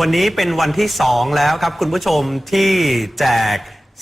วันนี้เป็นวันที่ 2 แล้วครับ คุณผู้ชมที่แจก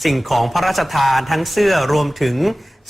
สิ่งของพระราชทานทั้งเสื้อรวมถึง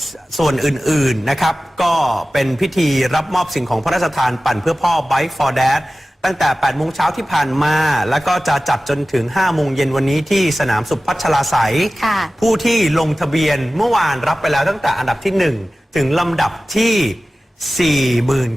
สส่วนอื่น ๆ นะครับ ก็เป็นพิธีรับมอบสิ่งของพระราชทานปั่นเพื่อพ่อ Bike for Dad ตั้งแต่ 8 โมงเช้าที่ผ่านมา แล้วก็จะจัดจนถึง 5 โมงเย็นวันนี้ที่สนามสุพัชลาไสยค่ะผู้ที่ลงทะเบียนเมื่อวานรับไปแล้วตั้งแต่อันดับที่ 1 ถึงลำดับที่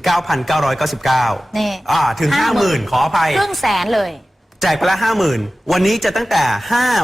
49,999 นี่อ่า ถึง 50,000 ขออภัย ครึ่งแสนเลยแจกไปแล้ว50,000วันนี้จะตั้งแต่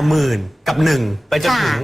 50,000กับ1ไปจนถึง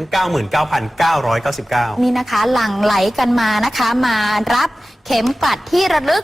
99,999นี่นะคะ หลั่งไหลกันมานะคะ มารับเข็มกลัดที่ระลึก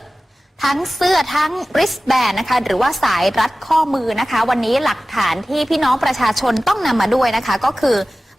ทั้งเสื้อทั้งริสแบนนะคะ หรือว่าสายรัดข้อมือนะคะ วันนี้หลักฐานที่พี่น้องประชาชนต้องนำมาด้วยนะคะ ก็คือ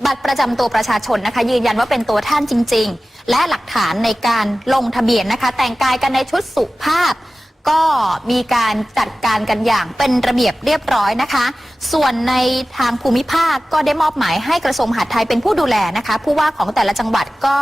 บัตรประจำตัวประชาชนนะคะ ยืนยันว่าเป็นตัวท่านจริง ๆ และหลักฐานในการลงทะเบียนนะคะ แต่งกายกันในชุดสุภาพ ก็มีการจัดการกันอย่างเป็นระเบียบเรียบร้อยนะคะ ส่วนในทางภูมิภาคก็ได้มอบหมายให้กระทรวงมหาดไทยเป็นผู้ดูแลนะคะ ผู้ว่าของแต่ละจังหวัดก็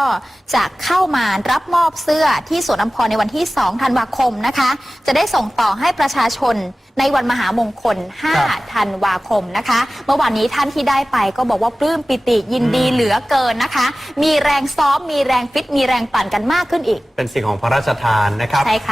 จะเข้ามารับมอบเสื้อที่สวนอัมพรในวันที่ 2 ธันวาคมนะคะ จะได้ส่งต่อให้ประชาชนในวันมหามงคลครับ5ธันวาคมนะคะ เมื่อวานนี้ท่านที่ได้ไปก็บอกว่าปลื้มปิติยินดีเหลือเกินนะคะ มีแรงซ้อม มีแรงฟิต มีแรงปั่นกันมากขึ้นอีก เป็นสิ่งของพระราชทานนะครับ ใช่ค่ะ